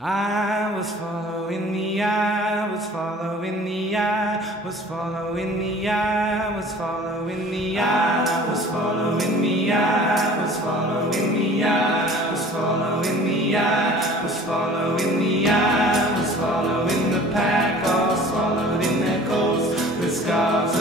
I was following the eye, was following the eye, was following the eye, was following the eye, was following the eye, was following the eye, was following the eye, was following the eye, was following the pack, all swallowed in their coats, with scarves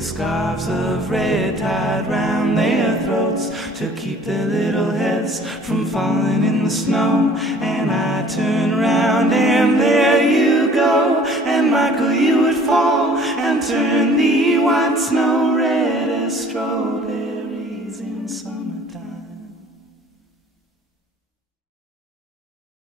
coats, with scarves of red tied round their throats to keep their little heads from falling in the snow. And I turned round, and there you go. And Michael, you would fall and turn the white snow red as strawberries in summertime.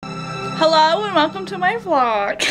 Hello and welcome to my vlog.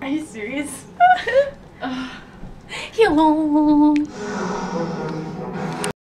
Are you serious? Hello.